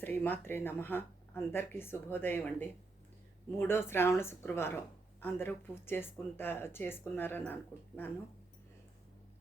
శ్రీమాత్రే నమ. అందరికీ శుభోదయం అండి. మూడో శ్రావణ శుక్రవారం. అందరూ పూజ చేసుకుంటా చేసుకున్నారని అనుకుంటున్నాను.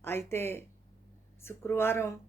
అయితే శుక్రవారం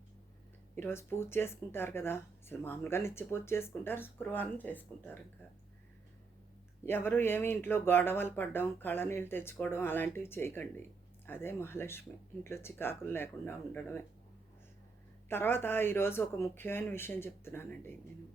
ఈరోజు పూజ చేసుకుంటారు కదా. అసలు మామూలుగా నిత్య పూజ చేసుకుంటారు శుక్రవారం చేసుకుంటారు ఇంకా. ఎవరు ఏమి ఇంట్లో గొడవలు పడడం కళ్ళనీళ్ళు తెచ్చుకోవడం అలాంటివి చేయకండి. అదే మహాలక్ష్మి. ఇంట్లో చికాకులు లేకుండా ఉండడమే. తర్వాత ఈరోజు ఒక ముఖ్యమైన విషయం చెప్తున్నానండి నేను.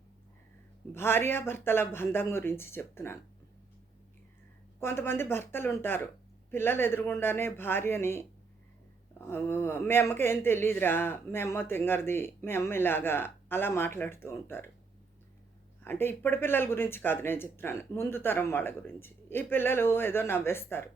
భార్యాభర్తల బంధం గురించి చెప్తున్నాను. కొంతమంది భర్తలు ఉంటారు పిల్లలు ఎదురుగుండానే భార్యని మీ అమ్మకి ఏం తెలియదురా మీ అమ్మ తింగరది మీ అమ్మ ఇలాగా అలా మాట్లాడుతూ ఉంటారు. అంటే ఇప్పటి పిల్లల గురించి కాదు నేను చెప్తున్నాను. ముందు తరం వాళ్ళ గురించి. ఈ పిల్లలు ఏదో నవ్వేస్తారు.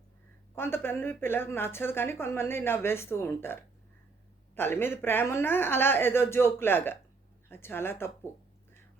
కొంతమంది పిల్లలకు నచ్చదు కానీ కొంతమంది నవ్వేస్తూ ఉంటారు. తల మీద ప్రేమ ఉన్నా అలా ఏదో జోక్ లాగా. అది చాలా తప్పు.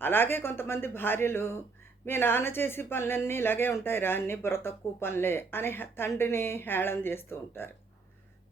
అలాగే కొంతమంది భార్యలు మీ నాన్న చేసే పనులన్నీ ఇలాగే ఉంటాయిరా అన్ని బుర్ర తక్కువ పనులే అని తండ్రిని హేళన చేస్తూ ఉంటారు.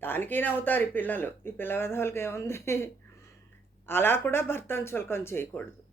దానికి నవ్వుతారు ఈ పిల్లలు. ఈ పిల్ల విధవులకి ఏముంది? అలా కూడా భర్తను చులకం చేయకూడదు.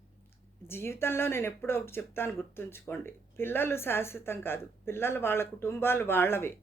జీవితంలో నేను ఎప్పుడో ఒకటి చెప్తాను గుర్తుంచుకోండి. పిల్లలు శాశ్వతం కాదు. పిల్లలు వాళ్ళ కుటుంబాలు వాళ్ళవి.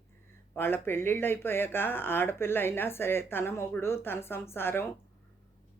వాళ్ళ పెళ్ళిళ్ళు అయిపోయాక ఆడపిల్ల అయినా సరే తన మొగుడు తన సంసారం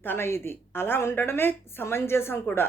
తన ఇది. అలా ఉండడమే సమంజసం కూడా.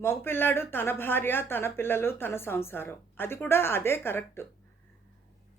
మగపిల్లాడు తన భార్య తన పిల్లలు తన సంసారం. అది కూడా అదే కరెక్ట్.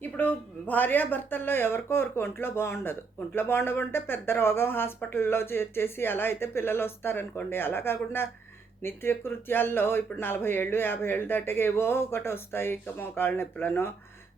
ఇప్పుడు భార్య భర్తల్లో ఎవరికో ఒకరికి ఒంట్లో బాగుండదు. ఒంట్లో బాగుండకుంటే పెద్ద రోగం హాస్పిటల్లో చేర్చేసి అలా అయితే పిల్లలు వస్తారనుకోండి. అలా కాకుండా నిత్యకృత్యాల్లో ఇప్పుడు నలభై ఏళ్ళు యాభై ఏళ్ళు దాటగా ఏవో ఒకటి వస్తాయి. ఇక మోకాళ్ళ నొప్పులనో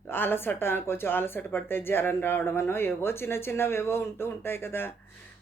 అలసట కొంచెం అలసట పడితే జ్వరం రావడం ఏవో చిన్న చిన్నవి ఏవో ఉంటూ ఉంటాయి కదా.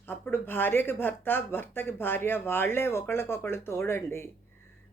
అప్పుడు భార్యకి భర్త భర్తకి భార్య వాళ్ళే ఒకళ్ళకొకళ్ళు తోడండి.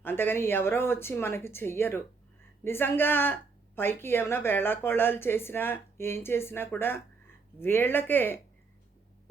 అంతేగాని ఎవరో వచ్చి మనకి చెయ్యరు. నిజంగా పైకి ఏమైనా వేళాకోళాలు చేసినా ఏం చేసినా కూడా వీళ్ళకే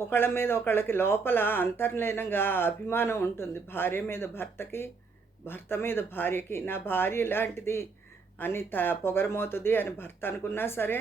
ఒకళ్ళ మీద ఒకళ్ళకి లోపల అంతర్లీనంగా అభిమానం ఉంటుంది. భార్య మీద భర్తకి భర్త మీద భార్యకి. నా భార్య లాంటిది అని త పొగరమవుతుంది అని భర్త అనుకున్నా సరే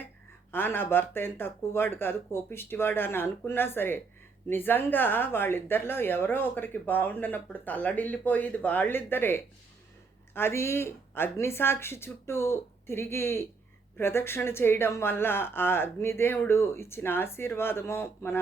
ఆ నా భర్త ఏం తక్కువవాడు కాదు కోపిష్టివాడు అని అనుకున్నా సరే నిజంగా వాళ్ళిద్దరిలో ఎవరో ఒకరికి బాగుండనప్పుడు తల్లడిల్లిపోయేది వాళ్ళిద్దరే. అది అగ్నిసాక్షి చుట్టూ తిరిగి ప్రదక్షిణ చేయడం వల్ల ఆ అగ్నిదేవుడు ఇచ్చిన ఆశీర్వాదమో మన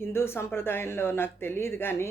హిందూ సంప్రదాయంలో నాకు తెలియదు కానీ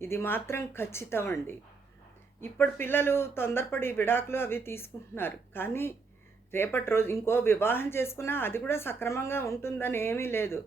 ఇది మాత్రం ఖచ్చితం అండి ఇప్పుడు పిల్లలు తొందరపడి విడాకులు అవి తీసుకుంటున్నారు. కానీ రేపటి రోజు ఇంకో వివాహం చేసుకున్నా అది కూడా సక్రమంగా ఉంటుందని ఏమీ లేదు.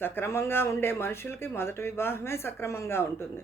సక్రమంగా ఉండే మనుషులకి మొదటి వివాహమే సక్రమంగా ఉంటుంది.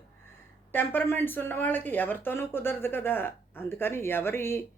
టెంపర్మెంట్స్ ఉన్న వాళ్ళకి ఎవరితోనూ కుదరదు కదా. అందుకని ఎవరి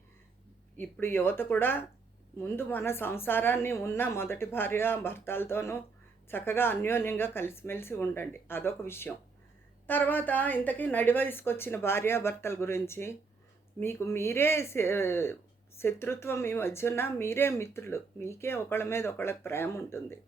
ఇప్పుడు యువత కూడా ముందు మన సంసారాన్ని ఉన్న మొదటి భార్య భర్తలతోనూ చక్కగా అన్యోన్యంగా కలిసిమెలిసి ఉండండి. అదొక విషయం. తర్వాత ఇంతకీ నడి వయసుకు వచ్చిన భార్యాభర్తల గురించి మీకు మీరే శ- శత్రుత్వం మీ మధ్య ఉన్న మీరే మిత్రులు. మీకే ఒకళ్ళ మీద ఒకళ్ళ ప్రేమ ఉంటుంది.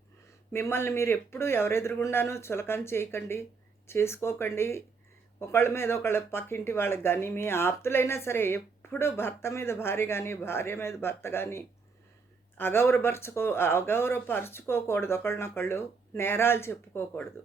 మిమ్మల్ని మీరు ఎప్పుడూ ఎవరెదురుగుండానూ చులకన చేయకండి చేసుకోకండి. ఒకళ్ళ మీద ఒకళ్ళ పక్కింటి వాళ్ళకి కానీ మీ ఆప్తులైనా సరే ఎప్పుడు భర్త మీద భార్య కానీ భార్య మీద భర్త కానీ అగౌరవపరచుకో అగౌరవపరచుకోకూడదు ఒకళ్ళనొకళ్ళు నేరాలు చెప్పుకోకూడదు.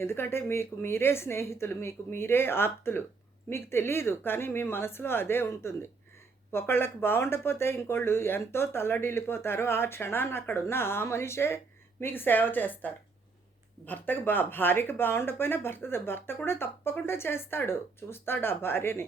ఎందుకంటే మీకు మీరే స్నేహితులు మీకు మీరే ఆప్తులు. మీకు తెలియదు కానీ మీ మనసులో అదే ఉంటుంది. ఒకళ్ళకి బాగుండకపోతే ఇంకోళ్ళు ఎంతో తల్లడిల్లిపోతారో. ఆ క్షణాన్ని అక్కడ ఉన్న ఆ మనిషే మీకు సేవ చేస్తారు. భర్తకు బా భార్యకి బాగుండకపోయినా భర్త భర్త కూడా తప్పకుండా చేస్తాడు. చూస్తాడు ఆ భార్యని.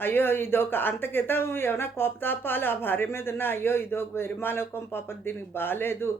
అయ్యో ఇదొక అంత క్రితం ఏమైనా కోపతాపాలు ఆ భార్య మీద ఉన్న అయ్యో ఇదొక వెరిమాలోకం పాపం దీనికి బాగాలేదు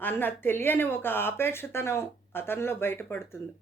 అన్న తెలియని ఒక ఆపేక్షతనం అతనిలో బయటపడుతుంది.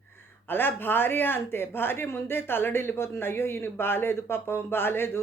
అలా భార్య అంతే. భార్య ముందే తల్లడిల్లిపోతుంది. అయ్యో ఈయనకి బాగాలేదు పాపం బాగాలేదు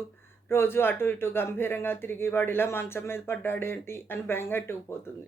రోజు అటు ఇటు గంభీరంగా తిరిగి వాడు ఇలా మంచం మీద పడ్డాడేంటి అని బెంగట్టుకుపోతుంది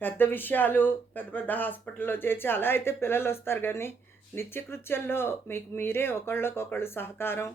పెద్ద విషయాలు పెద్ద పెద్ద హాస్పిటల్లో చేర్చి అలా అయితే పిల్లలు వస్తారు కానీ నిత్యకృత్యంలో మీకు మీరే ఒకళ్ళకొకళ్ళు సహకారం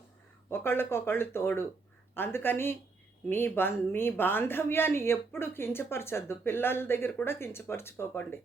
ఒకళ్ళకొకళ్ళు తోడు. అందుకని మీ బం మీ బాంధవ్యాన్ని ఎప్పుడు కించపరచద్దు. పిల్లల దగ్గర కూడా కించపరచుకోకండి.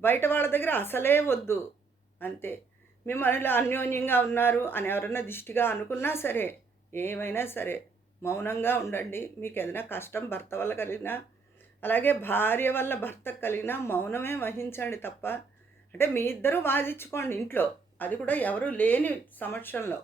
బయట వాళ్ళ దగ్గర అసలే వద్దు. అంతే. మిమ్మల్ని అన్యోన్యంగా ఉన్నారు అని ఎవరైనా దిష్టిగా అనుకున్నా సరే ఏమైనా సరే మౌనంగా ఉండండి. మీకు ఏదైనా కష్టం భర్త వల్ల కలిగినా అలాగే భార్య వల్ల భర్తకు కలిగినా మౌనమే వహించండి తప్ప అంటే మీ ఇద్దరు వాదించుకోండి ఇంట్లో. అది కూడా ఎవరు లేని సమక్షంలో.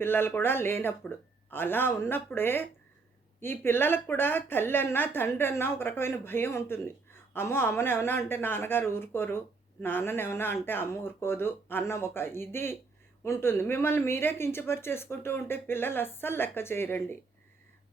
పిల్లలు కూడా లేనప్పుడు. అలా ఉన్నప్పుడే ఈ పిల్లలకు కూడా తల్లి అన్నా తండ్రి అన్నా ఒక రకమైన భయం ఉంటుంది. అమ్మో అమ్మను ఏమన్నా అంటే నాన్నగారు ఊరుకోరు నాన్నని ఏమన్నా అంటే అమ్మ ఊరుకోదు అన్న ఒక ఇది ఉంటుంది. మిమ్మల్ని మీరే కించపరిచేసుకుంటూ ఉంటే పిల్లలు అస్సలు లెక్క చేయరండి.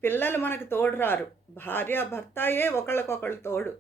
పిల్లలు మనకు తోడు రారు. భార్య భర్తయే ఒకళ్ళకొకళ్ళు తోడు.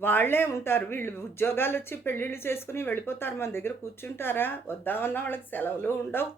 వాళ్ళే ఉంటారు. వీళ్ళు ఉద్యోగాలు వచ్చి పెళ్ళిళ్ళు చేసుకుని వెళ్ళిపోతారు మన దగ్గర కూర్చుంటారా? వద్దామన్న వాళ్ళకి సెలవులు ఉండవు.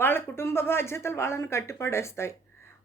వాళ్ళ కుటుంబ బాధ్యతలు వాళ్ళని కట్టిపడేస్తాయి.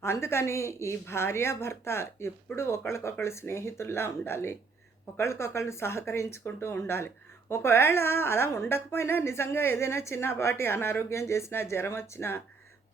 అందుకని ఈ భార్యాభర్త భర్త ఒకరికొకరు స్నేహితుల్లా ఉండాలి. ఒకళ్ళకొకళ్ళు సహకరించుకుంటూ ఉండాలి. ఒకవేళ అలా ఉండకపోయినా నిజంగా ఏదైనా చిన్నపాటి అనారోగ్యం చేసినా జ్వరం వచ్చినా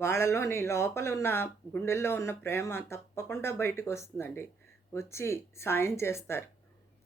వాళ్ళలోని లోపల ఉన్న గుండెల్లో ఉన్న ప్రేమ తప్పకుండా బయటకు వస్తుందండి వచ్చి సాయం చేస్తారు.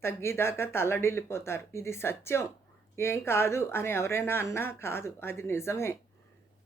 తగ్గిదాకా తల్లడిల్లిపోతారు. ఇది సత్యం. ఏం కాదు అని ఎవరైనా అన్నా కాదు. అది నిజమే.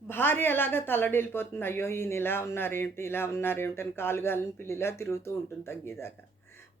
భార్య ఎలాగా తల్లడిల్లిపోతుంది అయ్యో ఈయన ఇలా ఉన్నారేంటి? ఇలా ఉన్నారేమిటి అని కాలుగాలిని పిల్లిలా తిరుగుతూ ఉంటుంది తగ్గేదాకా.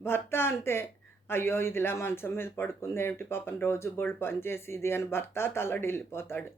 భర్త అంతే అయ్యో ఇదిలా మంచం మీద పడుకుంది ఏమిటి పాపం? రోజు బోళ్ళు పనిచేసి ఇది అని భర్త తల్లడిల్లిపోతాడు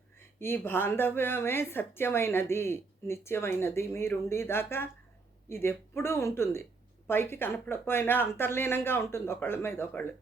ఈ బాంధవ్యమే సత్యమైనది నిత్యమైనది. మీరుండేదాకా ఇది ఎప్పుడూ ఉంటుంది. పైకి కనపడకపోయినా అంతర్లీనంగా ఉంటుంది ఒకళ్ళ మీద ఒకళ్ళు.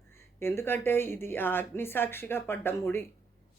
ఎందుకంటే ఇది ఆ అగ్నిసాక్షిగా పడ్డ ముడి.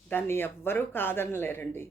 దాన్ని ఎవ్వరూ కాదనలేరండి.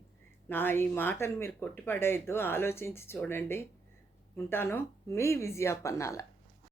నా ఈ మాటను మీరు కొట్టిపడేయద్దు ఆలోచించి చూడండి. ఉంటాను. మీ విజయ పన్నాల.